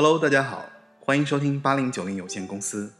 Hello，大家好，欢迎收听八零九零有限公司，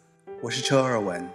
我是车二文。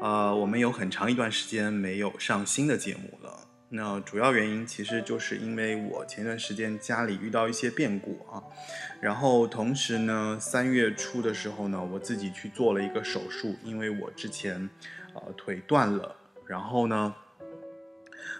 呃，我们有很长一段时间没有上新的节目了。那主要原因其实就是因为我前段时间家里遇到一些变故啊，然后同时呢，三月初的时候呢，我自己去做了一个手术，因为我之前呃腿断了，然后呢，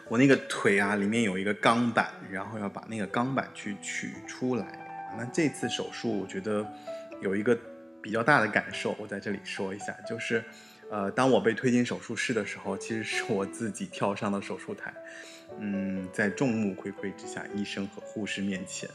我那个腿啊里面有一个钢板，然后要把那个钢板去取出来。那这次手术我觉得有一个比较大的感受，我在这里说一下，就是。呃，当我被推进手术室的时候，其实是我自己跳上了手术台。嗯，在众目睽睽之下，医生和护士面前，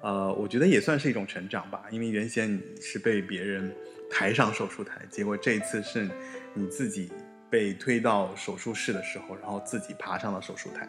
呃，我觉得也算是一种成长吧。因为原先你是被别人抬上手术台，结果这次是你自己被推到手术室的时候，然后自己爬上了手术台。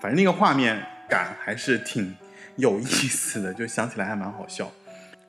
反正那个画面感还是挺有意思的，就想起来还蛮好笑。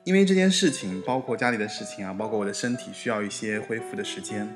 因为这件事情，包括家里的事情啊，包括我的身体需要一些恢复的时间，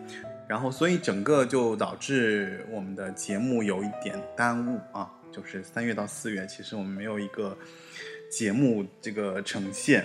然后所以整个就导致我们的节目有一点耽误啊。就是三月到四月，其实我们没有一个节目这个呈现。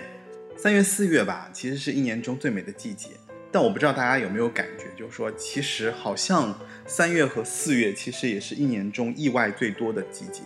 三月四月吧，其实是一年中最美的季节，但我不知道大家有没有感觉，就是说其实好像三月和四月其实也是一年中意外最多的季节。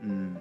嗯。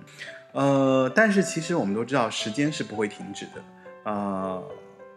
呃，但是其实我们都知道，时间是不会停止的，呃，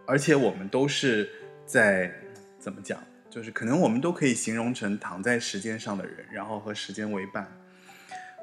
而且我们都是在怎么讲，就是可能我们都可以形容成躺在时间上的人，然后和时间为伴。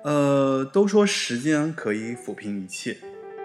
呃，都说时间可以抚平一切，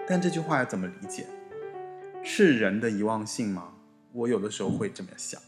但这句话要怎么理解？是人的遗忘性吗？我有的时候会这么想。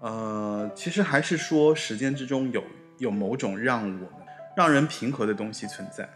呃，其实还是说时间之中有有某种让我们让人平和的东西存在。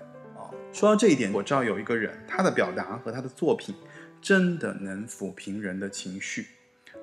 说到这一点，我知道有一个人，他的表达和他的作品真的能抚平人的情绪。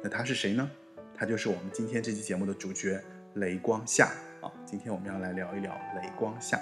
那他是谁呢？他就是我们今天这期节目的主角雷光夏啊。今天我们要来聊一聊雷光夏。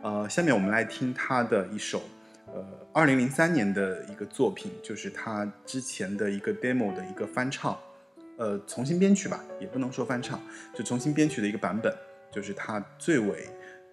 呃，下面我们来听他的一首，呃，二零零三年的一个作品，就是他之前的一个 demo 的一个翻唱，呃，重新编曲吧，也不能说翻唱，就重新编曲的一个版本，就是他最为。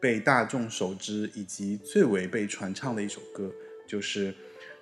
被大众熟知以及最为被传唱的一首歌，就是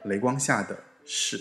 雷光下的事。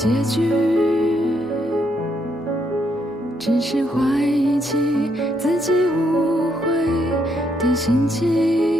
结局，只是怀疑起自己无悔的心情。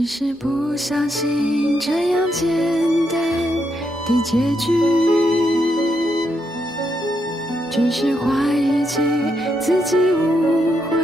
只是不相信这样简单的结局，只是怀疑起自己误会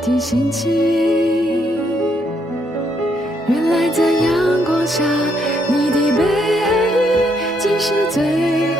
的心情。原来在阳光下，你的背影竟是最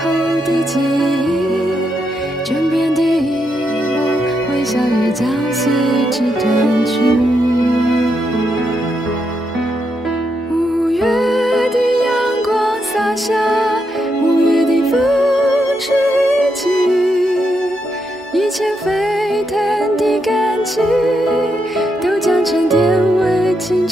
后的记忆，枕边的一幕微笑也将随之褪去。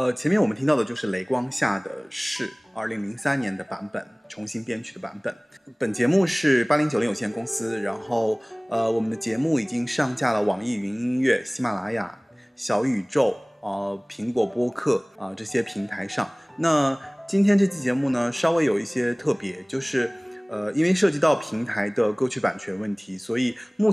呃，前面我们听到的就是雷光下的是二零零三年的版本，重新编曲的版本。本节目是八零九零有限公司，然后呃，我们的节目已经上架了网易云音乐、喜马拉雅、小宇宙、呃苹果播客啊、这些平台上。那今天这期节目呢，稍微有一些特别，就是。呃，因为涉及到平台的歌曲版权问题，所以目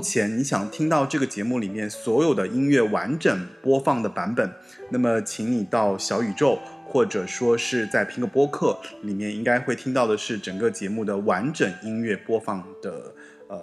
前你想听到这个节目里面所有的音乐完整播放的版本，那么请你到小宇宙或者说是在苹果播客里面，应该会听到的是整个节目的完整音乐播放的呃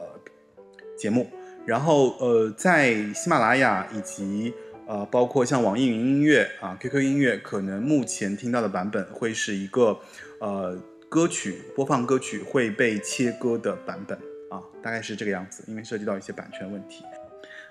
节目。然后呃，在喜马拉雅以及呃包括像网易云音乐啊、QQ 音乐，可能目前听到的版本会是一个呃。歌曲播放歌曲会被切割的版本啊，大概是这个样子，因为涉及到一些版权问题。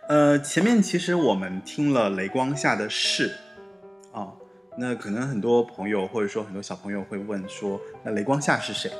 呃，前面其实我们听了雷光下的事啊，那可能很多朋友或者说很多小朋友会问说，那雷光下是谁？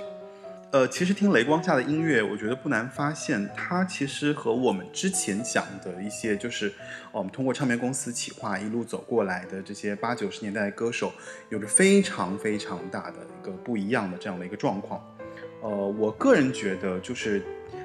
呃，其实听雷光下的音乐，我觉得不难发现，它其实和我们之前讲的一些，就是我们通过唱片公司企划一路走过来的这些八九十年代歌手，有着非常非常大的一个不一样的这样的一个状况。呃，我个人觉得，就是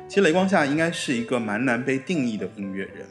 其实雷光下应该是一个蛮难被定义的音乐人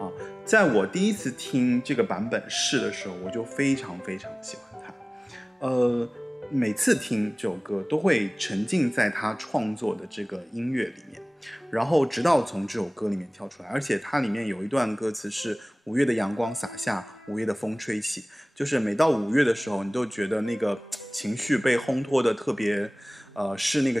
啊。在我第一次听这个版本是的时候，我就非常非常喜欢他。呃。每次听这首歌，都会沉浸在他创作的这个音乐里面，然后直到从这首歌里面跳出来。而且它里面有一段歌词是“五月的阳光洒下，五月的风吹起”，就是每到五月的时候，你都觉得那个情绪被烘托的特别，呃，是那个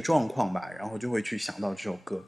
状况吧，然后就会去想到这首歌。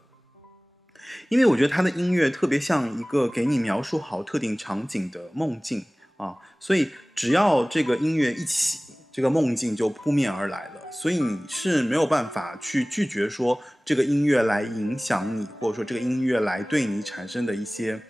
因为我觉得他的音乐特别像一个给你描述好特定场景的梦境啊，所以只要这个音乐一起。这个梦境就扑面而来了，所以你是没有办法去拒绝说这个音乐来影响你，或者说这个音乐来对你产生的一些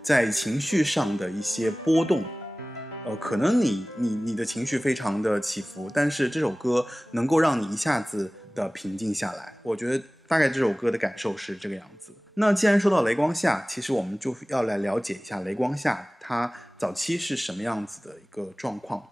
在情绪上的一些波动。呃，可能你你你的情绪非常的起伏，但是这首歌能够让你一下子的平静下来。我觉得大概这首歌的感受是这个样子。那既然说到雷光下，其实我们就要来了解一下雷光下它早期是什么样子的一个状况。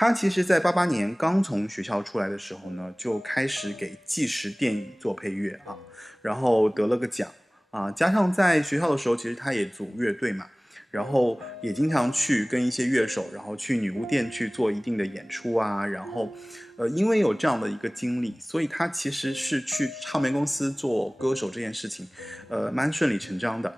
他其实，在八八年刚从学校出来的时候呢，就开始给纪实电影做配乐啊，然后得了个奖啊。加上在学校的时候，其实他也组乐队嘛，然后也经常去跟一些乐手，然后去女巫店去做一定的演出啊，然后，呃，因为有这样的一个经历，所以他其实是去唱片公司做歌手这件事情，呃，蛮顺理成章的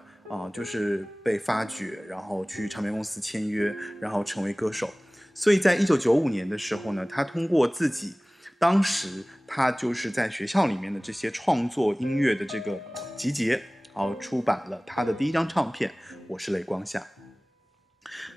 啊，就是被发掘，然后去唱片公司签约，然后成为歌手。所以在一九九五年的时候呢，他通过自己当时他就是在学校里面的这些创作音乐的这个集结，然后出版了他的第一张唱片。我是雷光夏，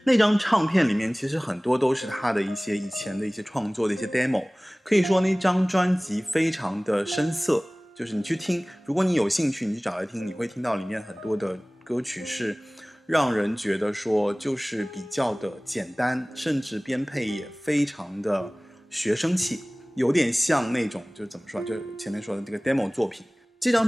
那张唱片里面其实很多都是他的一些以前的一些创作的一些 demo，可以说那张专辑非常的深色，就是你去听，如果你有兴趣，你去找来听，你会听到里面很多的歌曲是让人觉得说就是比较的简单，甚至编配也非常的学生气，有点像那种就是怎么说，就前面说的这个 demo 作品。这张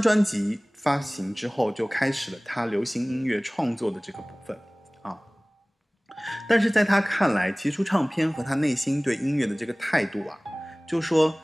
专辑发行之后，就开始了他流行音乐创作的这个部分啊。但是在他看来，提出唱片和他内心对音乐的这个态度啊，就说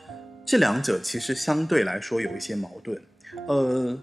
这两者其实相对来说有一些矛盾。呃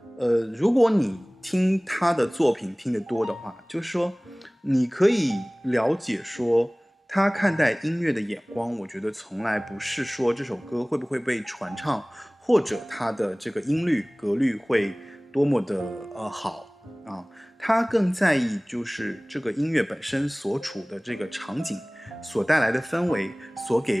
呃，如果你听他的作品听得多的话，就是说你可以了解说他看待音乐的眼光，我觉得从来不是说这首歌会不会被传唱。或者它的这个音律格律会多么的呃好啊？他更在意就是这个音乐本身所处的这个场景所带来的氛围，所给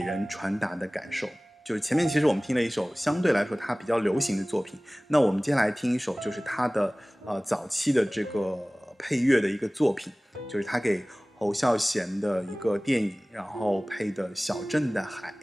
人传达的感受。就是前面其实我们听了一首相对来说他比较流行的作品，那我们接下来听一首就是他的呃早期的这个配乐的一个作品，就是他给侯孝贤的一个电影，然后配的《小镇的海》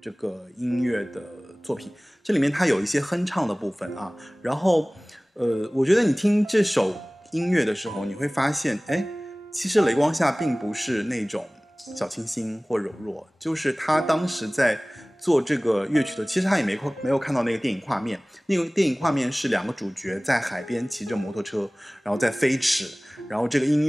这个音乐的。作品这里面它有一些哼唱的部分啊，然后，呃，我觉得你听这首音乐的时候，你会发现，哎，其实雷光夏并不是那种小清新或柔弱，就是他当时在做这个乐曲的，其实他也没看没有看到那个电影画面，那个电影画面是两个主角在海边骑着摩托车，然后在飞驰，然后这个音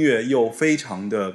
乐又非常的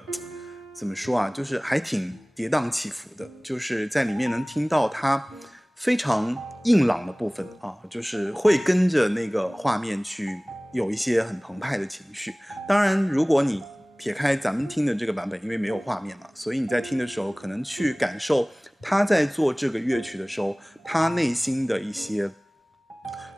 怎么说啊，就是还挺跌宕起伏的，就是在里面能听到他。非常硬朗的部分啊，就是会跟着那个画面去有一些很澎湃的情绪。当然，如果你撇开咱们听的这个版本，因为没有画面嘛，所以你在听的时候，可能去感受他在做这个乐曲的时候，他内心的一些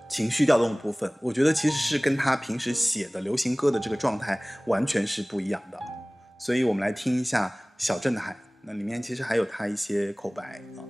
情绪调动部分，我觉得其实是跟他平时写的流行歌的这个状态完全是不一样的。所以我们来听一下《小镇的海》，那里面其实还有他一些口白啊。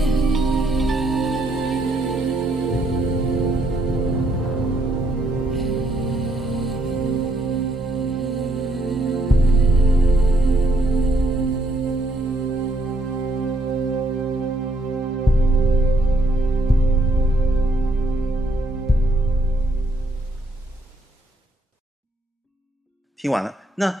听完了，那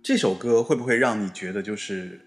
这首歌会不会让你觉得就是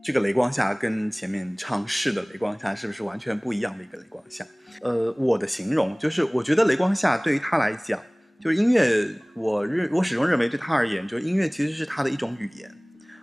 这个雷光下跟前面唱是的雷光下是不是完全不一样的一个雷光下？呃，我的形容就是，我觉得雷光下对于他来讲，就是音乐，我认我始终认为对他而言，就是音乐其实是他的一种语言。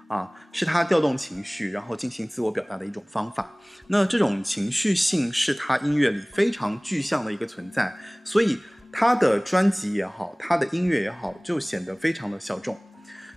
啊，是他调动情绪，然后进行自我表达的一种方法。那这种情绪性是他音乐里非常具象的一个存在，所以他的专辑也好，他的音乐也好，就显得非常的小众。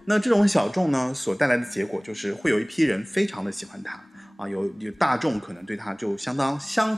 那这种小众呢，所带来的结果就是会有一批人非常的喜欢他啊，有有大众可能对他就相当相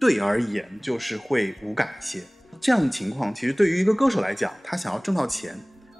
对而言就是会无感一些。这样的情况其实对于一个歌手来讲，他想要挣到钱。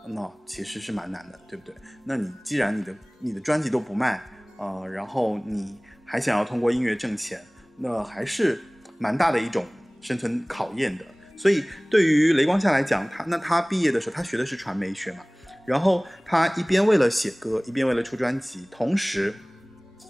那其实是蛮难的，对不对？那你既然你的你的专辑都不卖，呃，然后你还想要通过音乐挣钱，那还是蛮大的一种生存考验的。所以对于雷光夏来讲，他那他毕业的时候，他学的是传媒学嘛，然后他一边为了写歌，一边为了出专辑，同时。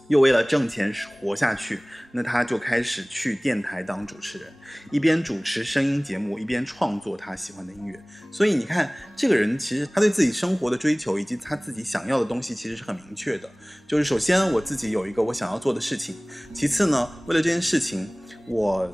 又为了挣钱活下去，那他就开始去电台当主持人，一边主持声音节目，一边创作他喜欢的音乐。所以你看，这个人其实他对自己生活的追求以及他自己想要的东西其实是很明确的。就是首先我自己有一个我想要做的事情，其次呢，为了这件事情，我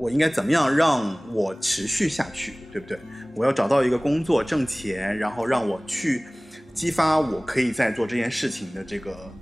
我应该怎么样让我持续下去，对不对？我要找到一个工作挣钱，然后让我去激发我可以在做这件事情的这个。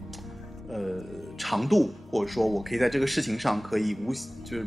呃，长度，或者说我可以在这个事情上可以无就是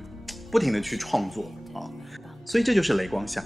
不停的去创作啊，所以这就是雷光下。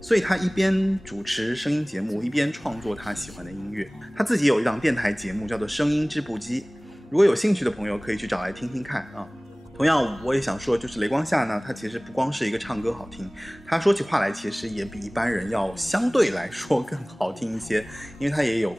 所以他一边主持声音节目，一边创作他喜欢的音乐。他自己有一档电台节目叫做《声音织布机》，如果有兴趣的朋友可以去找来听听看啊。同样，我也想说，就是雷光下呢，他其实不光是一个唱歌好听，他说起话来其实也比一般人要相对来说更好听一些，因为他也有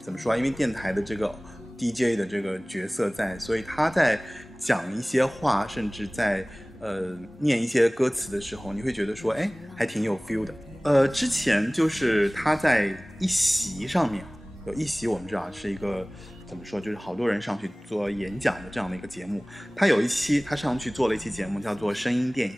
怎么说啊？因为电台的这个。DJ 的这个角色在，所以他在讲一些话，甚至在呃念一些歌词的时候，你会觉得说，哎，还挺有 feel 的。呃，之前就是他在一席上面有一席，我们知道是一个怎么说，就是好多人上去做演讲的这样的一个节目。他有一期他上去做了一期节目，叫做声音电影。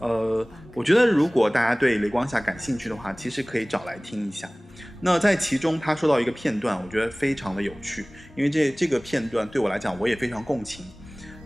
呃，我觉得如果大家对雷光下感兴趣的话，其实可以找来听一下。那在其中，他说到一个片段，我觉得非常的有趣，因为这这个片段对我来讲，我也非常共情。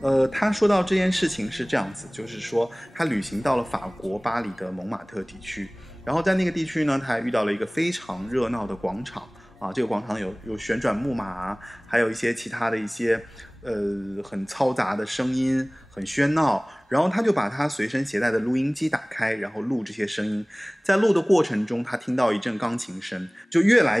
呃，他说到这件事情是这样子，就是说他旅行到了法国巴黎的蒙马特地区，然后在那个地区呢，他还遇到了一个非常热闹的广场啊，这个广场有有旋转木马，还有一些其他的一些。呃，很嘈杂的声音，很喧闹。然后他就把他随身携带的录音机打开，然后录这些声音。在录的过程中，他听到一阵钢琴声，就越来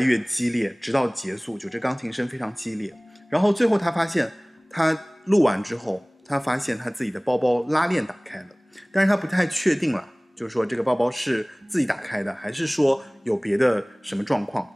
越激烈，直到结束，就这钢琴声非常激烈。然后最后他发现，他录完之后，他发现他自己的包包拉链打开了，但是他不太确定了，就是说这个包包是自己打开的，还是说有别的什么状况。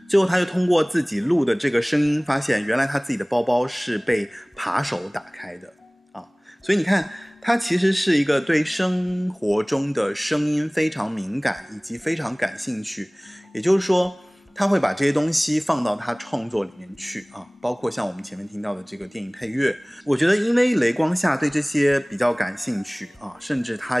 最后，他就通过自己录的这个声音，发现原来他自己的包包是被扒手打开的啊！所以你看，他其实是一个对生活中的声音非常敏感以及非常感兴趣。也就是说，他会把这些东西放到他创作里面去啊，包括像我们前面听到的这个电影配乐。我觉得，因为雷光下对这些比较感兴趣啊，甚至他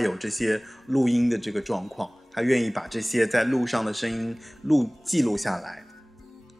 有这些录音的这个状况，他愿意把这些在路上的声音录记录下来。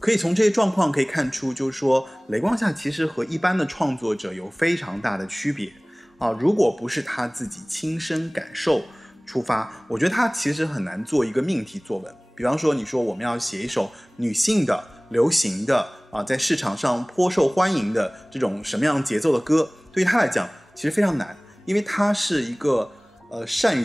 可以从这些状况可以看出，就是说雷光夏其实和一般的创作者有非常大的区别啊。如果不是他自己亲身感受出发，我觉得他其实很难做一个命题作文。比方说，你说我们要写一首女性的、流行的啊，在市场上颇受欢迎的这种什么样节奏的歌，对于他来讲其实非常难，因为他是一个呃善于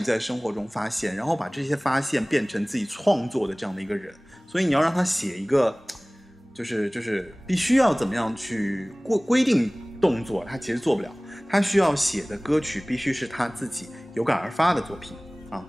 在生活中发现，然后把这些发现变成自己创作的这样的一个人。所以你要让他写一个。就是就是必须要怎么样去规规定动作，他其实做不了。他需要写的歌曲必须是他自己有感而发的作品啊。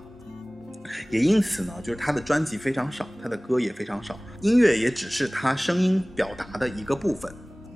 也因此呢，就是他的专辑非常少，他的歌也非常少，音乐也只是他声音表达的一个部分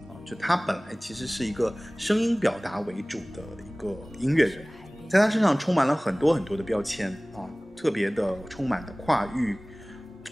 啊。就他本来其实是一个声音表达为主的一个音乐人，在他身上充满了很多很多的标签啊，特别的充满的跨域，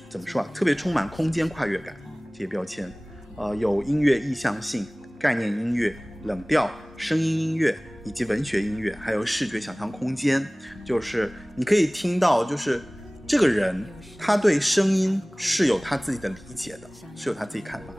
怎么说啊？特别充满空间跨越感。贴标签，呃，有音乐意向性、概念音乐、冷调、声音音乐以及文学音乐，还有视觉想象空间。就是你可以听到，就是这个人他对声音是有他自己的理解的，是有他自己看法。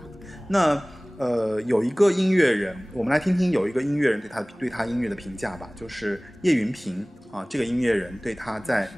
那呃，有一个音乐人，我们来听听有一个音乐人对他对他音乐的评价吧，就是叶云平啊，这个音乐人对他在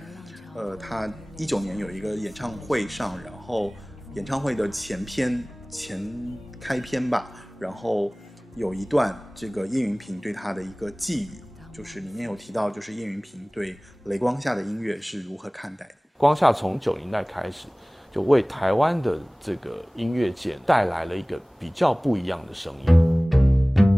呃他一九年有一个演唱会上，然后演唱会的前篇前开篇吧，然后有一段这个叶云平对他的一个寄语，就是里面有提到，就是叶云平对雷光下的音乐是如何看待的。光下从九零代开始，就为台湾的这个音乐界带来了一个比较不一样的声音。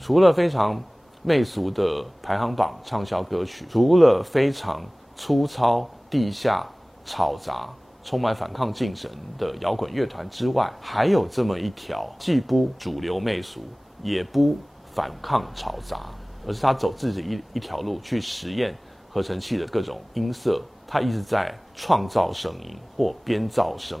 除了非常媚俗的排行榜畅销歌曲，除了非常粗糙、地下、吵杂、充满反抗精神的摇滚乐团之外，还有这么一条既不主流媚俗，也不反抗吵杂，而是他走自己一一条路去实验合成器的各种音色，他一直在创造声音或编造声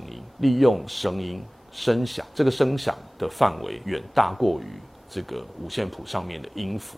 音，利用声音声响，这个声响的范围远大过于这个五线谱上面的音符，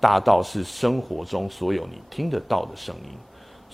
大到是生活中所有你听得到的声音。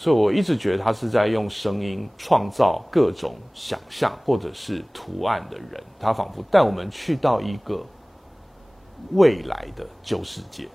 所以我一直觉得他是在用声音创造各种想象或者是图案的人，他仿佛带我们去到一个未来的旧世界，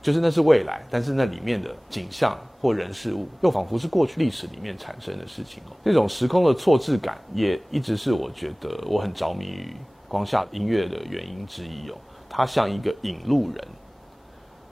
就是那是未来，但是那里面的景象或人事物，又仿佛是过去历史里面产生的事情哦。这种时空的错置感，也一直是我觉得我很着迷于光下音乐的原因之一哦。它像一个引路人，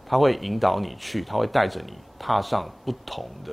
他会引导你去，他会带着你踏上不同的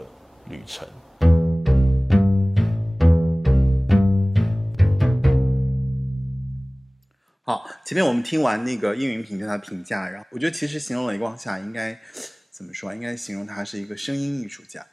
旅程。好，前面我们听完那个应云平对他的评价，然后我觉得其实形容雷光夏应该怎么说？应该形容他是一个声音艺术家。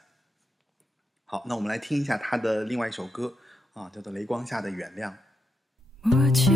好，那我们来听一下他的另外一首歌啊，叫做《雷光下的原谅》。我却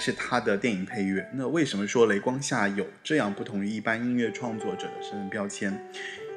是他的电影配乐，那为什么说雷光下有这样不同于一般音乐创作者的身份标签，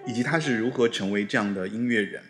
以及他是如何成为这样的音乐人？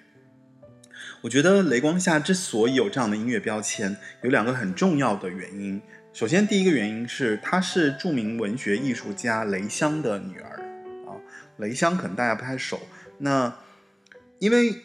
我觉得雷光下之所以有这样的音乐标签，有两个很重要的原因。首先，第一个原因是他是著名文学艺术家雷香的女儿啊。雷香可能大家不太熟，那因为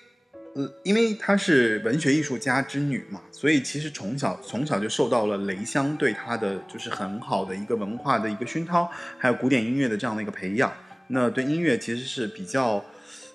呃，因为她是文学艺术家之女嘛，所以其实从小从小就受到了雷香对她的就是很好的一个文化的一个熏陶，还有古典音乐的这样的一个培养。那对音乐其实是比较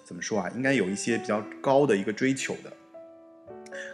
怎么说啊？应该有一些比较高的一个追求的。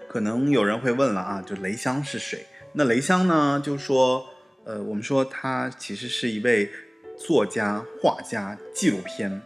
可能有人会问了啊，就雷香是谁？那雷香呢，就说呃，我们说她其实是一位作家、画家、纪录片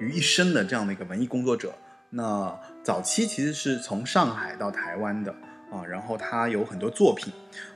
于一身的这样的一个文艺工作者。那早期其实是从上海到台湾的啊，然后他有很多作品，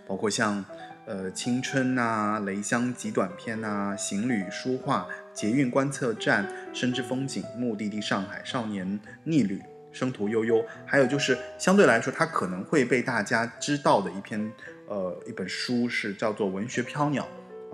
包括像呃青春呐、雷香极短篇呐、行旅书画、捷运观测站、深知风景、目的地上海、少年逆旅。生途悠悠，还有就是相对来说，他可能会被大家知道的一篇呃一本书是叫做《文学飘鸟》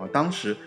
啊。当时，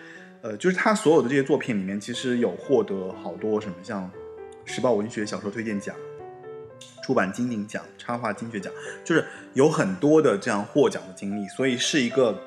呃，就是他所有的这些作品里面，其实有获得好多什么像时报文学小说推荐奖、出版金鼎奖、插画金爵奖，就是有很多的这样获奖的经历，所以是一个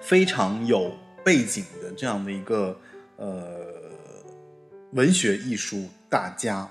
非常有背景的这样的一个呃文学艺术大家。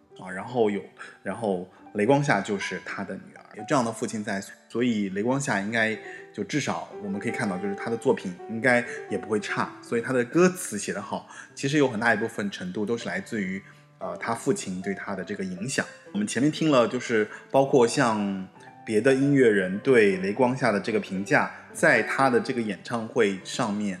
啊，然后有，然后雷光夏就是他的女儿，有这样的父亲在，所以雷光夏应该就至少我们可以看到，就是他的作品应该也不会差，所以他的歌词写得好，其实有很大一部分程度都是来自于呃他父亲对他的这个影响。我们前面听了，就是包括像别的音乐人对雷光下的这个评价，在他的这个演唱会上面，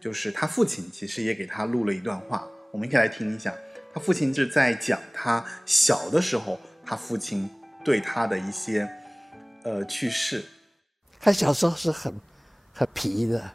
就是他父亲其实也给他录了一段话，我们可以来听一下。他父亲是在讲他小的时候，他父亲对他的一些呃去世。他小时候是很很皮的。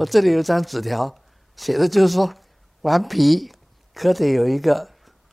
我这里有张纸条，写的就是说，顽皮可得有一个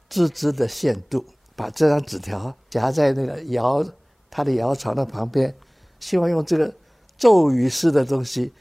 自知的限度。把这张纸条夹在那个摇他的摇床的旁边，希望用这个咒语式的东西。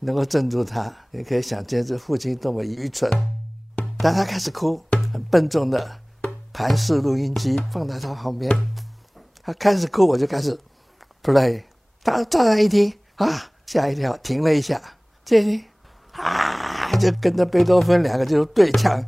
能够镇住他，你可以想见这父亲多么愚蠢。当他开始哭，很笨重的盘式录音机放在他旁边，他开始哭，我就开始 play。他乍然一听啊，吓一跳，停了一下，这一听啊，就跟着贝多芬两个就对唱。啊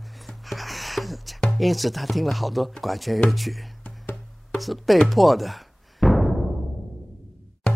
因此，他听了好多管弦乐曲，是被迫的。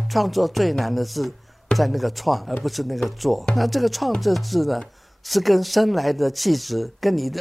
创作最难的是。在那个创，而不是那个做。那这个创这字呢，是跟生来的气质，跟你的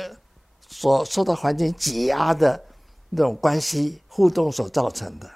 所受到环境挤压的那种关系互动所造成的。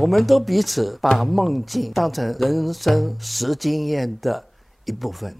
我们都彼此把梦境当成人生实经验的一部分，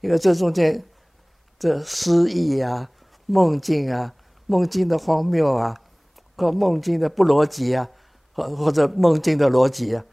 因为这中间这诗意啊、梦境啊、梦境的荒谬啊，或梦境的不逻辑啊，或或者梦境的逻辑啊。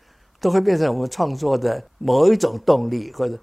都会变成我们创作的某一种动力，或者，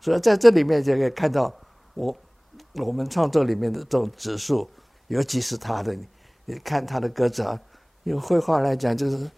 所以在这里面就可以看到我我们创作里面的这种指数，尤其是他的，你看他的歌词啊，用绘画来讲就是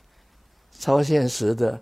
超现实的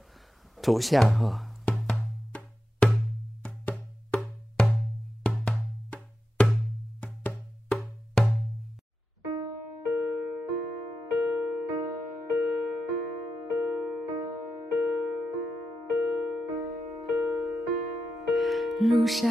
图像哈。路上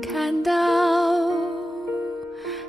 看到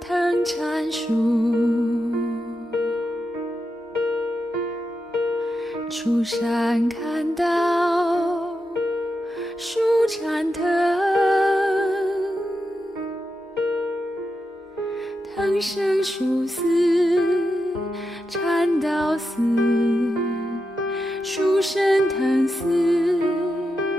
藤缠树，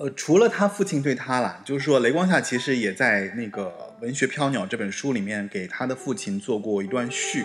呃，除了他父亲对他啦，就是说雷光夏其实也在那个《文学飘鸟》这本书里面给他的父亲做过一段序，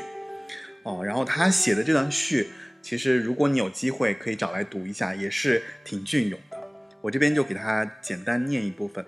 哦，然后他写的这段序，其实如果你有机会可以找来读一下，也是挺隽永的。我这边就给他简单念一部分。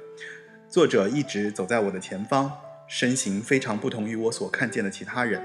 作者一直走在我的前方，身形非常不同于我所看见的其他人。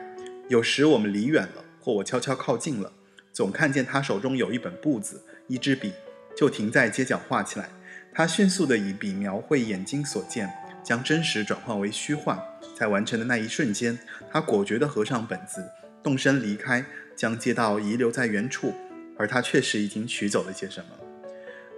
有时我们离远了，或我悄悄靠近了，总看见他手中有一本簿子，一支笔，就停在街角画起来。他迅速地以笔描绘眼睛所见，将真实转换为虚幻。在完成的那一瞬间，他果决地合上本子，动身离开，将街道遗留在原处。而他确实已经取走了些什么。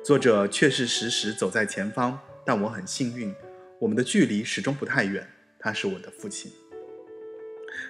作者确实实实走在前方，但我很幸运，我们的距离始终不太远。他是我的父亲，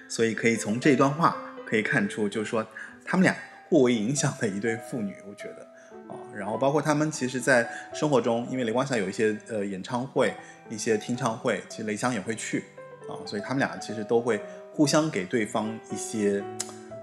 所以可以从这段话可以看出，就是说他们俩互为影响的一对父女。我觉得。啊，然后包括他们其实，在生活中，因为雷光夏有一些呃演唱会、一些听唱会，其实雷香也会去啊，所以他们俩其实都会互相给对方一些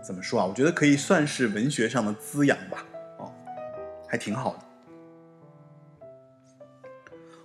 怎么说啊？我觉得可以算是文学上的滋养吧，哦，还挺好的。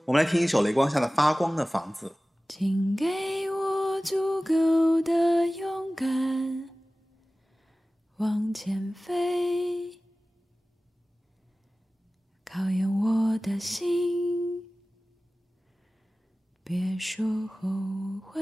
我们来听一首雷光夏的《发光的房子》。请给我足够的勇敢，往前飞。考验我的心，别说后悔。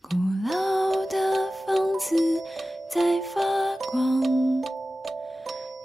古老的房子在发光，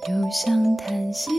又像叹息。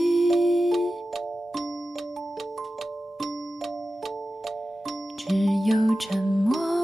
只有沉默。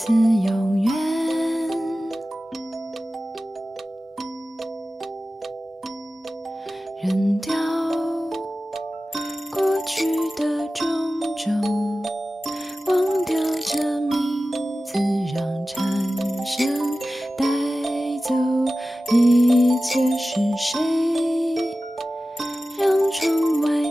此永远，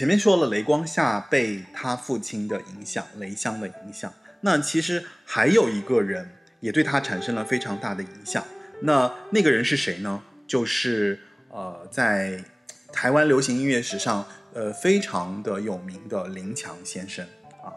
前面说了，雷光夏被他父亲的影响，雷香的影响。那其实还有一个人也对他产生了非常大的影响。那那个人是谁呢？就是呃，在台湾流行音乐史上，呃，非常的有名的林强先生啊。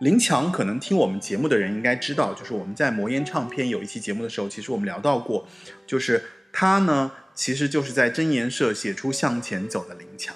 林强可能听我们节目的人应该知道，就是我们在魔岩唱片有一期节目的时候，其实我们聊到过，就是他呢，其实就是在真言社写出《向前走》的林强。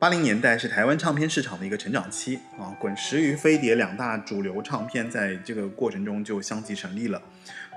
八零年代是台湾唱片市场的一个成长期啊，滚石与飞碟两大主流唱片在这个过程中就相继成立了，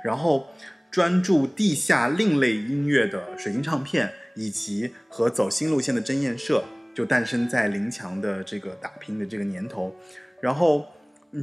然后专注地下另类音乐的水晶唱片以及和走新路线的真燕社就诞生在林强的这个打拼的这个年头，然后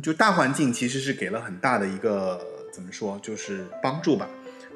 就大环境其实是给了很大的一个怎么说就是帮助吧，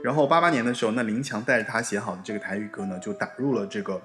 然后八八年的时候，那林强带着他写好的这个台语歌呢，就打入了这个。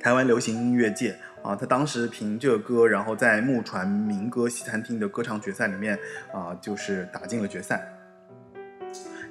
台湾流行音乐界啊，他当时凭这个歌，然后在木船民歌西餐厅的歌唱决赛里面啊，就是打进了决赛。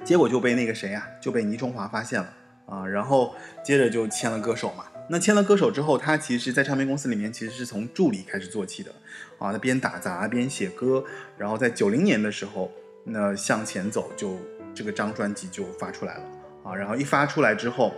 结果就被那个谁啊，就被倪崇华发现了啊，然后接着就签了歌手嘛。那签了歌手之后，他其实，在唱片公司里面其实是从助理开始做起的啊，他边打杂边写歌，然后在九零年的时候，那向前走就这个张专辑就发出来了啊，然后一发出来之后，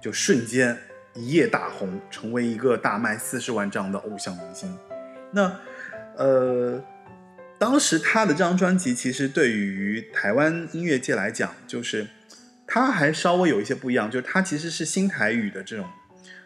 就瞬间。一夜大红，成为一个大卖四十万张的偶像明星。那，呃，当时他的这张专辑其实对于台湾音乐界来讲，就是他还稍微有一些不一样，就是他其实是新台语的这种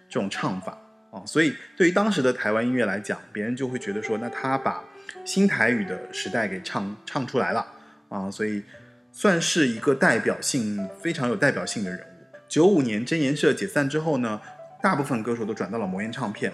这种唱法啊，所以对于当时的台湾音乐来讲，别人就会觉得说，那他把新台语的时代给唱唱出来了啊，所以算是一个代表性非常有代表性的人物。九五年真言社解散之后呢？大部分歌手都转到了魔岩唱片，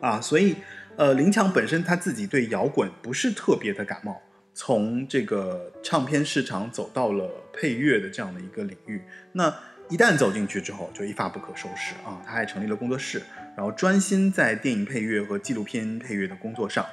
啊，所以，呃，林强本身他自己对摇滚不是特别的感冒，从这个唱片市场走到了配乐的这样的一个领域，那一旦走进去之后，就一发不可收拾啊！他还成立了工作室，然后专心在电影配乐和纪录片配乐的工作上，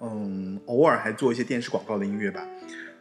嗯，偶尔还做一些电视广告的音乐吧。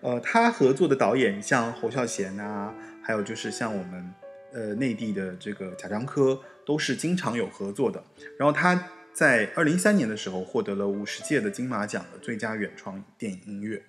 呃，他合作的导演像侯孝贤啊，还有就是像我们呃内地的这个贾樟柯。都是经常有合作的。然后他在二零一三年的时候获得了五十届的金马奖的最佳原创电影音乐。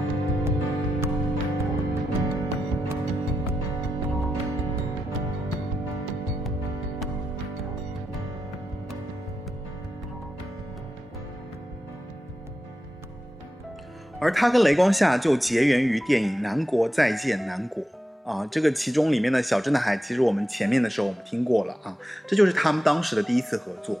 他跟雷光夏就结缘于电影《南国再见南国》啊，这个其中里面的小镇的海，其实我们前面的时候我们听过了啊，这就是他们当时的第一次合作。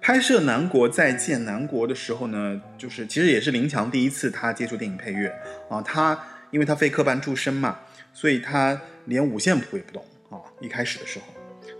拍摄《南国再见南国》的时候呢，就是其实也是林强第一次他接触电影配乐啊，他因为他非科班出身嘛，所以他连五线谱也不懂啊，一开始的时候，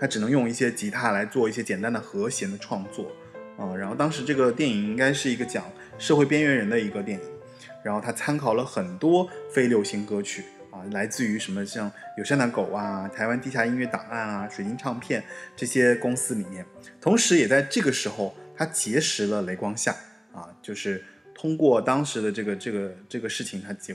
他只能用一些吉他来做一些简单的和弦的创作啊，然后当时这个电影应该是一个讲社会边缘人的一个电影。然后他参考了很多非流行歌曲啊，来自于什么像友善的狗啊、台湾地下音乐档案啊、水晶唱片这些公司里面，同时也在这个时候，他结识了雷光夏啊，就是通过当时的这个这个这个事情，他结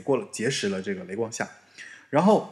过了结识了这个雷光夏，然后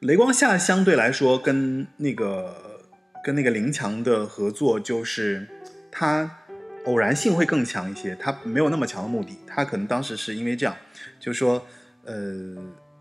雷光夏相对来说跟那个跟那个林强的合作，就是他。偶然性会更强一些，他没有那么强的目的，他可能当时是因为这样，就是说，呃，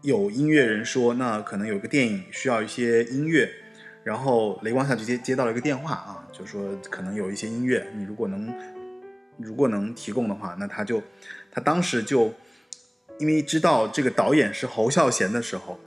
有音乐人说，那可能有个电影需要一些音乐，然后雷光夏直接接到了一个电话啊，就说可能有一些音乐，你如果能如果能提供的话，那他就他当时就因为知道这个导演是侯孝贤的时候，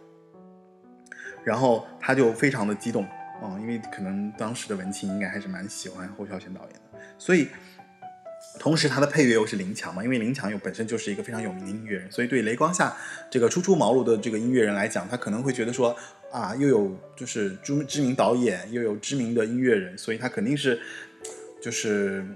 然后他就非常的激动啊、因为可能当时的文青应该还是蛮喜欢侯孝贤导演的，所以。同时，他的配乐又是林强嘛，因为林强又本身就是一个非常有名的音乐人，所以对雷光夏这个初出茅庐的这个音乐人来讲，他可能会觉得说啊，又有就是知知名导演，又有知名的音乐人，所以他肯定是就是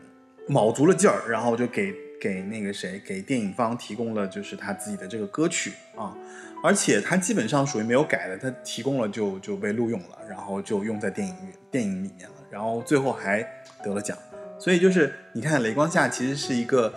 卯足了劲儿，然后就给给那个谁，给电影方提供了就是他自己的这个歌曲啊，而且他基本上属于没有改的，他提供了就就被录用了，然后就用在电影电影里面了，然后最后还得了奖。所以就是你看雷光夏其实是一个，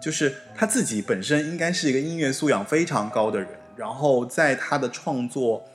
就是他自己本身应该是一个音乐素养非常高的人，然后在他的创作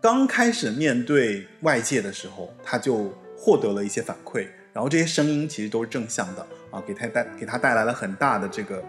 刚开始面对外界的时候，他就获得了一些反馈，然后这些声音其实都是正向的啊，给他带给他带来了很大的这个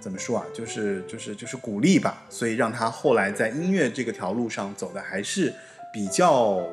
怎么说啊，就是就是就是鼓励吧，所以让他后来在音乐这个条路上走的还是比较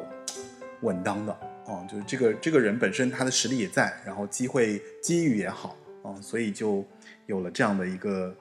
稳当的啊，就是这个这个人本身他的实力也在，然后机会机遇也好啊，所以就有了这样的一个。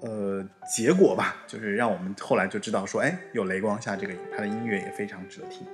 呃，结果吧，就是让我们后来就知道说，哎，有雷光下这个他的音乐也非常值得听。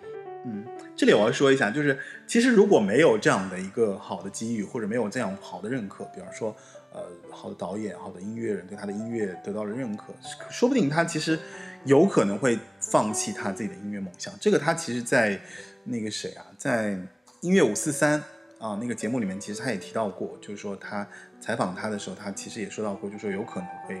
嗯，这里我要说一下，就是其实如果没有这样的一个好的机遇，或者没有这样好的认可，比方说，呃，好的导演、好的音乐人对他的音乐得到了认可，说不定他其实有可能会放弃他自己的音乐梦想。这个他其实，在那个谁啊，在音乐五四三。啊，那个节目里面其实他也提到过，就是说他采访他的时候，他其实也说到过，就说有可能会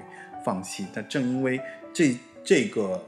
放弃。但正因为这这个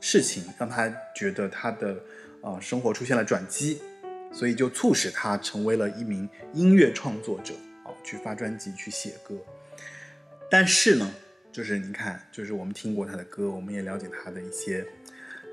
事情让他觉得他的啊生活出现了转机，所以就促使他成为了一名音乐创作者啊，去发专辑、去写歌。但是呢，就是你看，就是我们听过他的歌，我们也了解他的一些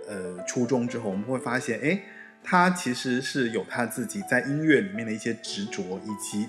呃初衷之后，我们会发现，哎。他其实是有他自己在音乐里面的一些执着，以及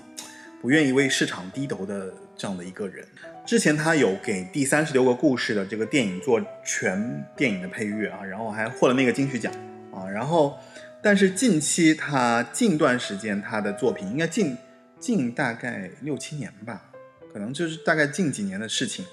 不愿意为市场低头的这样的一个人。之前他有给第三十六个故事的这个电影做全电影的配乐啊，然后还获了那个金曲奖啊。然后，但是近期他近段时间他的作品，应该近近大概六七年吧，可能就是大概近几年的事情。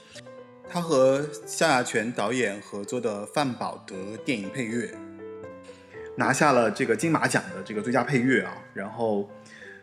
他和萧亚全导演合作的范宝德电影配乐。拿下了这个金马奖的这个最佳配乐啊，然后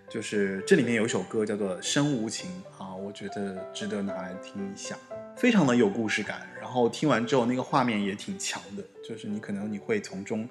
就是这里面有一首歌叫做《生无情》啊，我觉得值得拿来听一下，非常的有故事感。然后听完之后，那个画面也挺强的，就是你可能你会从中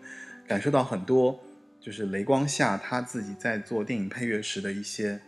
感受到很多，就是雷光下他自己在做电影配乐时的一些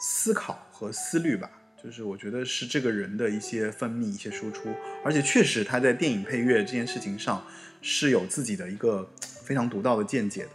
思考和思虑吧。就是我觉得是这个人的一些分泌、一些输出，而且确实他在电影配乐这件事情上是有自己的一个。非常独到的见解，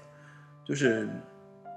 就是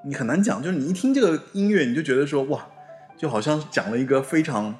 你很难讲，就是你一听这个音乐，你就觉得说哇，就好像讲了一个非常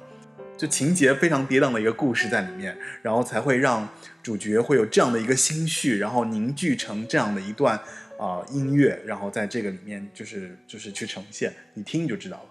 就情节非常跌宕的一个故事在里面，然后才会让主角会有这样的一个心绪，然后凝聚成这样的一段啊音乐，然后在这个里面就是就是去呈现，你听你就知道了。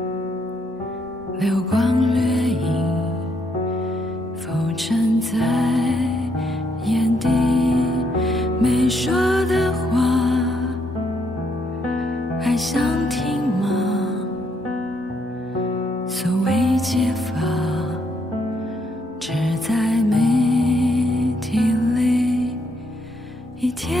一天，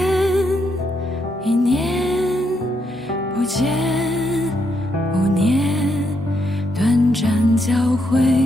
一年，不见，五年，短暂交汇。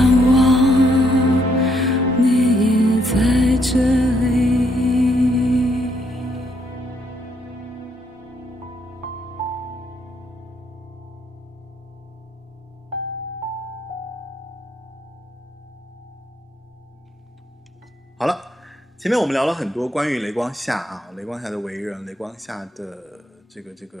我们聊了很多关于雷光夏啊，雷光夏的为人，雷光夏的这个这个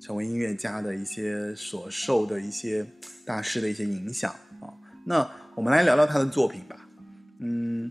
成为音乐家的一些所受的一些大师的一些影响啊。那我们来聊聊他的作品吧。嗯，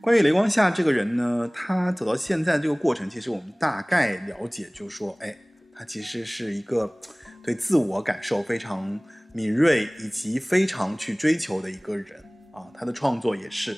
关于雷光夏这个人呢，他走到现在这个过程，其实我们大概了解，就是说，哎，他其实是一个对自我感受非常敏锐以及非常去追求的一个人啊。他的创作也是。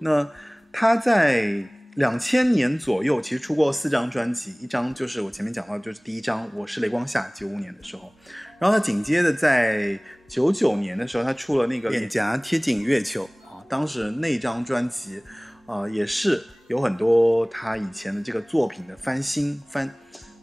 那他在两千年左右，其实出过四张专辑，一张就是我前面讲到，就是第一张《我是雷光下》，九五年的时候，然后他紧接着在九九年的时候，他出了那个《脸颊贴近月球》啊，当时那张专辑，啊、也是有很多他以前的这个作品的翻新翻，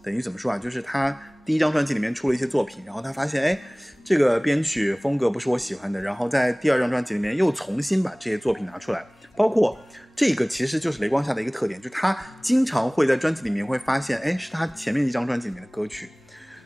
等于怎么说啊？就是他第一张专辑里面出了一些作品，然后他发现，哎，这个编曲风格不是我喜欢的，然后在第二张专辑里面又重新把这些作品拿出来，包括这个其实就是雷光下的一个特点，就是他经常会在专辑里面会发现，哎，是他前面一张专辑里面的歌曲，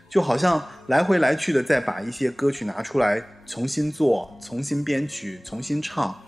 就好像来回来去的再把一些歌曲拿出来重新做、重新编曲、重新唱，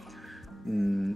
嗯，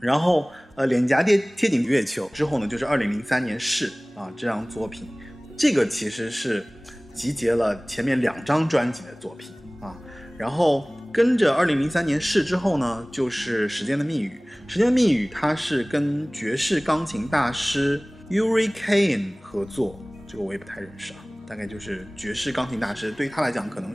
然后呃，脸颊贴贴紧月球之后呢，就是二零零三年是啊这张作品，这个其实是集结了前面两张专辑的作品啊，然后跟着二零零三年试之后呢，就是时间的密语。时间的密语它是跟爵士钢琴大师 Uri Kane 合作，这个我也不太认识啊，大概就是爵士钢琴大师，对于他来讲可能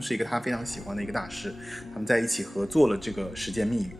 是一个他非常喜欢的一个大师，他们在一起合作了这个时间密语。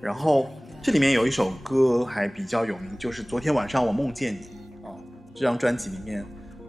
然后这里面有一首歌还比较有名，就是昨天晚上我梦见你啊，这张专辑里面，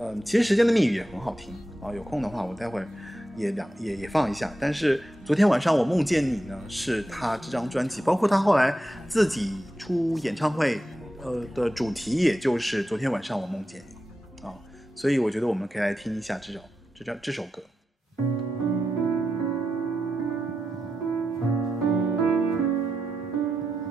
嗯，其实时间的密语也很好听啊，有空的话我待会儿也两也也放一下。但是昨天晚上我梦见你呢，是他这张专辑，包括他后来自己出演唱会，呃的主题也就是昨天晚上我梦见你啊，所以我觉得我们可以来听一下这首这张这首歌。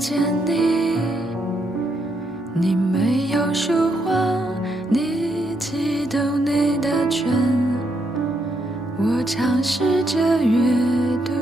见你，你没有说话，你激动你的唇，我尝试着阅读，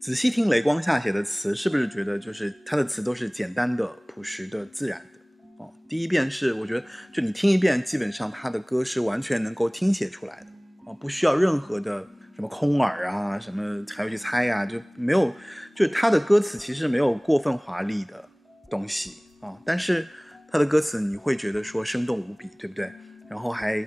仔细听雷光下写的词，是不是觉得就是他的词都是简单的、朴实的、自然的？哦，第一遍是我觉得，就你听一遍，基本上他的歌是完全能够听写出来的，哦，不需要任何的什么空耳啊，什么还要去猜呀、就没有，就是他的歌词其实没有过分华丽的东西啊，但是他的歌词你会觉得说生动无比，对不对？然后还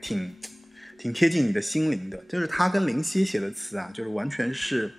挺挺贴近你的心灵的，就是他跟林夕写的词啊，就是完全是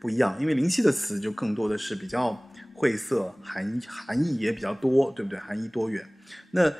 不一样，因为林夕的词就更多的是比较晦涩，含含义也比较多，对不对？含义多元。那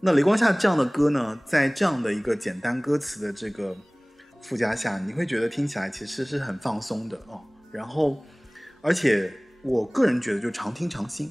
那雷光夏这样的歌呢，在这样的一个简单歌词的这个附加下，你会觉得听起来其实是很放松的哦。然后，而且我个人觉得就常听常新。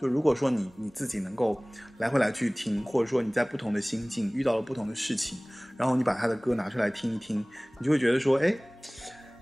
就如果说你你自己能够来回来去听，或者说你在不同的心境遇到了不同的事情，然后你把他的歌拿出来听一听，你就会觉得说，哎，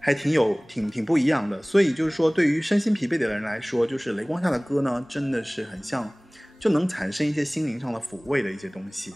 还挺有挺挺不一样的。所以就是说，对于身心疲惫的人来说，就是雷光下的歌呢，真的是很像，就能产生一些心灵上的抚慰的一些东西。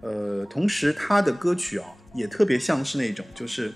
呃，同时他的歌曲啊，也特别像是那种就是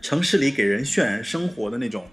城市里给人渲染生活的那种，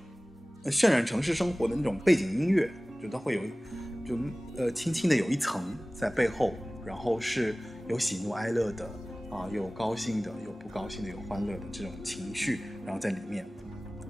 渲染城市生活的那种背景音乐，就它会有，就呃轻轻的有一层在背后，然后是有喜怒哀乐的啊，有高兴的，有不高兴的，有欢乐的这种情绪，然后在里面。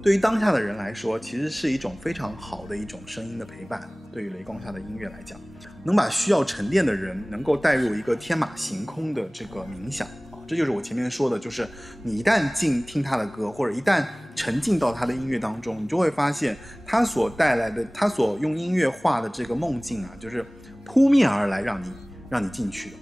对于当下的人来说，其实是一种非常好的一种声音的陪伴。对于雷光下的音乐来讲，能把需要沉淀的人能够带入一个天马行空的这个冥想啊，这就是我前面说的，就是你一旦进听他的歌，或者一旦沉浸到他的音乐当中，你就会发现他所带来的，他所用音乐化的这个梦境啊，就是扑面而来，让你让你进去的，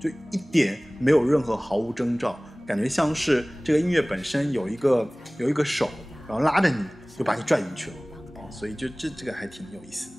就一点没有任何毫无征兆，感觉像是这个音乐本身有一个有一个手，然后拉着你就把你拽进去了哦，所以就这这个还挺有意思的。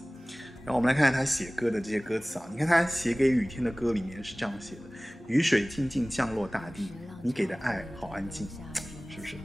然后我们来看看他写歌的这些歌词啊，你看他写给雨天的歌里面是这样写的：雨水静静降落大地，你给的爱好安静，是不是？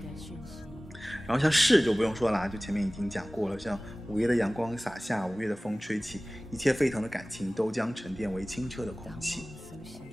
然后像是就不用说了啊，就前面已经讲过了，像午夜的阳光洒下，五月的风吹起，一切沸腾的感情都将沉淀为清澈的空气。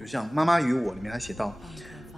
就像《妈妈与我》里面他写到，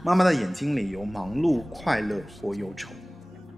妈妈的眼睛里有忙碌、快乐或忧愁，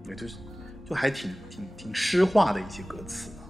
也就是就还挺挺挺诗化的一些歌词啊。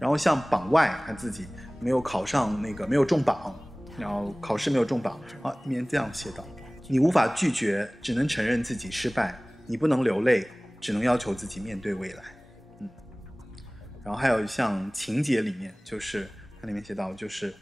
然后像榜外他自己没有考上那个没有中榜，然后考试没有中榜啊，里面这样写道：你无法拒绝，只能承认自己失败；你不能流泪，只能要求自己面对未来。嗯，然后还有像情节里面，就是它里面写到，就是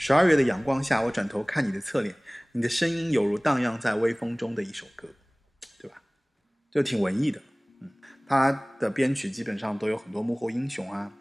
十二月的阳光下，我转头看你的侧脸，你的声音犹如荡漾在微风中的一首歌，对吧？就挺文艺的。嗯，他的编曲基本上都有很多幕后英雄啊，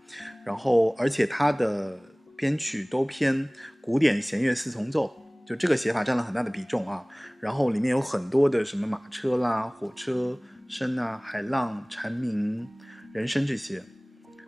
然后而且他的编曲都偏古典弦乐四重奏，就这个写法占了很大的比重啊。然后里面有很多的什么马车啦、火车声啊、海浪、蝉鸣、人声这些，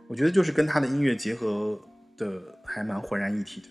我觉得就是跟他的音乐结合的还蛮浑然一体的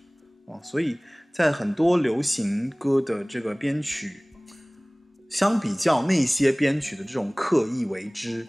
哦。所以在很多流行歌的这个编曲，相比较那些编曲的这种刻意为之，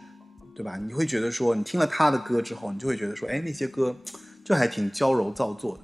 对吧？你会觉得说，你听了他的歌之后，你就会觉得说，哎，那些歌就还挺娇柔造作的，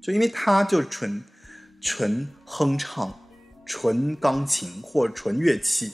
就因为他就是纯纯哼唱。纯钢琴或纯乐器，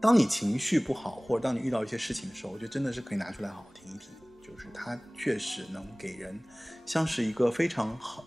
当你情绪不好，或者当你遇到一些事情的时候，我觉得真的是可以拿出来好好听一听。就是它确实能给人像是一个非常好、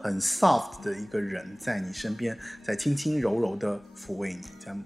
很 soft 的一个人在你身边，在轻轻柔柔的抚慰你，在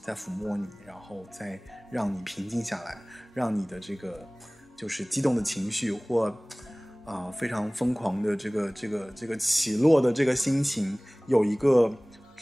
在抚摸你，然后再让你平静下来，让你的这个就是激动的情绪或啊非常疯狂的这个这个这个起落的这个心情有一个。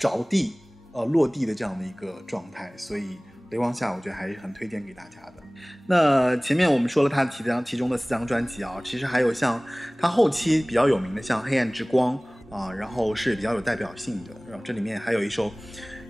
着地，呃，落地的这样的一个状态，所以《雷光下》我觉得还是很推荐给大家的。那前面我们说了他提张其中的四张专辑啊，其实还有像他后期比较有名的，像《黑暗之光》啊，然后是比较有代表性的。然后这里面还有一首，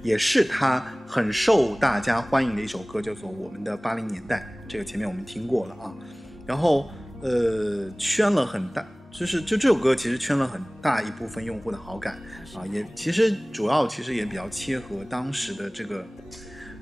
也是他很受大家欢迎的一首歌，叫做《我们的八零年代》。这个前面我们听过了啊，然后呃，圈了很大。就是就这首歌其实圈了很大一部分用户的好感啊，也其实主要其实也比较切合当时的这个，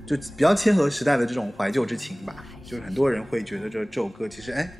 就比较切合时代的这种怀旧之情吧。就是很多人会觉得这这首歌其实哎，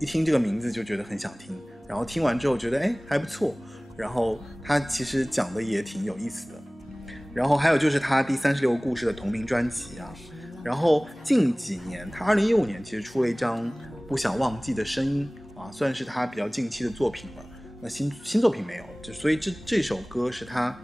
一听这个名字就觉得很想听，然后听完之后觉得哎还不错，然后它其实讲的也挺有意思的。然后还有就是他第三十六个故事的同名专辑啊，然后近几年他二零一五年其实出了一张不想忘记的声音。啊，算是他比较近期的作品了。那新新作品没有，就所以这这首歌是他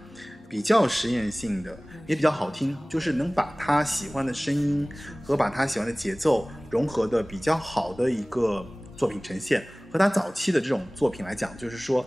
比较实验性的，也比较好听，就是能把他喜欢的声音和把他喜欢的节奏融合的比较好的一个作品呈现。和他早期的这种作品来讲，就是说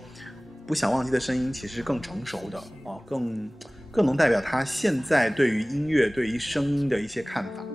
不想忘记的声音其实更成熟的啊，更更能代表他现在对于音乐、对于声音的一些看法。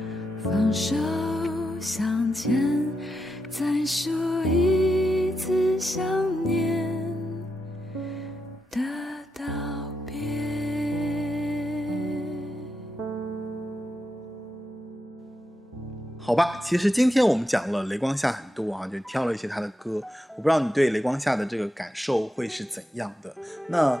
其实今天我们讲了雷光夏很多啊，就挑了一些他的歌。我不知道你对雷光夏的这个感受会是怎样的。那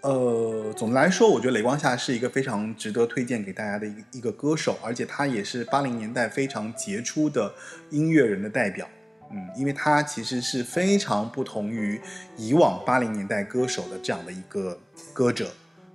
呃，总的来说，我觉得雷光夏是一个非常值得推荐给大家的一个一个歌手，而且他也是八零年代非常杰出的音乐人的代表。嗯，因为他其实是非常不同于以往八零年代歌手的这样的一个歌者，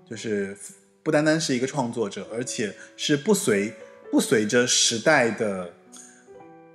就是不单单是一个创作者，而且是不随不随着时代的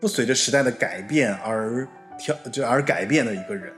不随着时代的改变而调就而改变的一个人。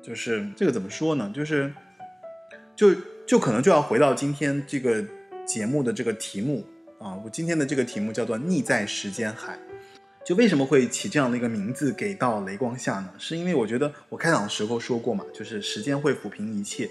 就是这个怎么说呢？就是就就可能就要回到今天这个节目的这个题目啊，我今天的这个题目叫做“逆在时间海”。就为什么会起这样的一个名字给到雷光下呢？是因为我觉得我开场的时候说过嘛，就是时间会抚平一切，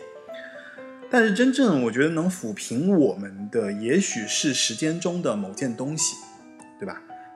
但是真正我觉得能抚平我们的，也许是时间中的某件东西，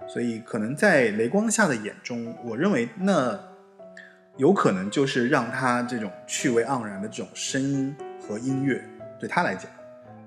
所以可能在雷光下的眼中，我认为那有可能就是让他这种趣味盎然的这种声音和音乐，对他来讲，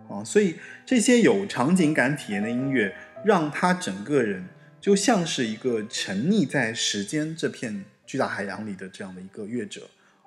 啊，所以这些有场景感体验的音乐，让他整个人。就像是一个沉溺在时间这片巨大海洋里的这样的一个乐者，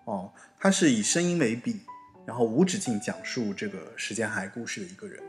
哦，他是以声音为笔，然后无止境讲述这个时间海故事的一个人，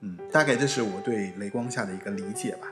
嗯，大概这是我对雷光下的一个理解吧，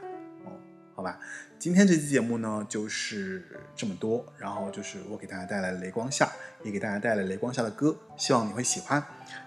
好吧，今天这期节目呢就是这么多，然后就是我给大家带来雷光夏，也给大家带来雷光夏的歌，希望你会喜欢。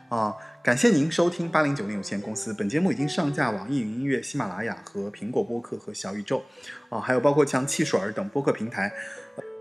啊，感谢您收听八零九零有限公司。本节目已经上架网易云音乐、喜马拉雅和苹果播客和小宇宙，啊，还有包括像汽水儿等播客平台。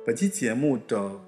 本期节目的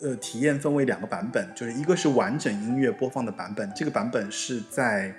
呃体验分为两个版本，就是一个是完整音乐播放的版本，这个版本是在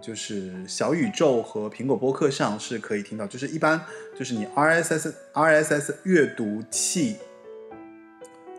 就是小宇宙和苹果播客上是可以听到，就是一般就是你 RSS RSS 阅读器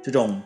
这种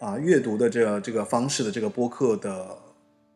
啊阅读的这这个方式的这个播客的。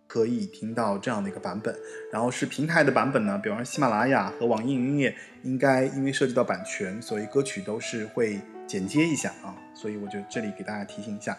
可以听到这样的一个版本，然后是平台的版本呢，比方说喜马拉雅和网易云音乐，应该因为涉及到版权，所以歌曲都是会剪接一下啊，所以我就这里给大家提醒一下，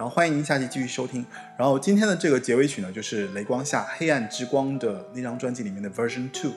然后欢迎您下期继续收听，然后今天的这个结尾曲呢，就是雷光下黑暗之光的那张专辑里面的 Version Two，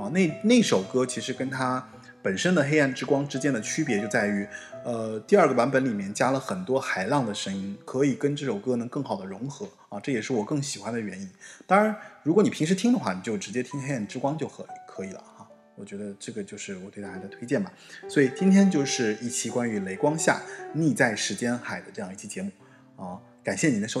啊，那那首歌其实跟它。本身的黑暗之光之间的区别就在于，呃，第二个版本里面加了很多海浪的声音，可以跟这首歌能更好的融合啊，这也是我更喜欢的原因。当然，如果你平时听的话，你就直接听黑暗之光就可可以了哈。我觉得这个就是我对大家的推荐吧。所以今天就是一期关于雷光下溺在时间海的这样一期节目啊，感谢您的收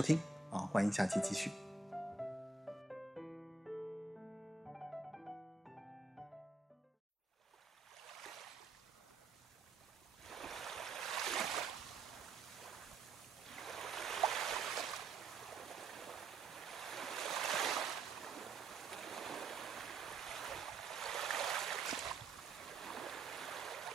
听啊，欢迎下期继续。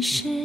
空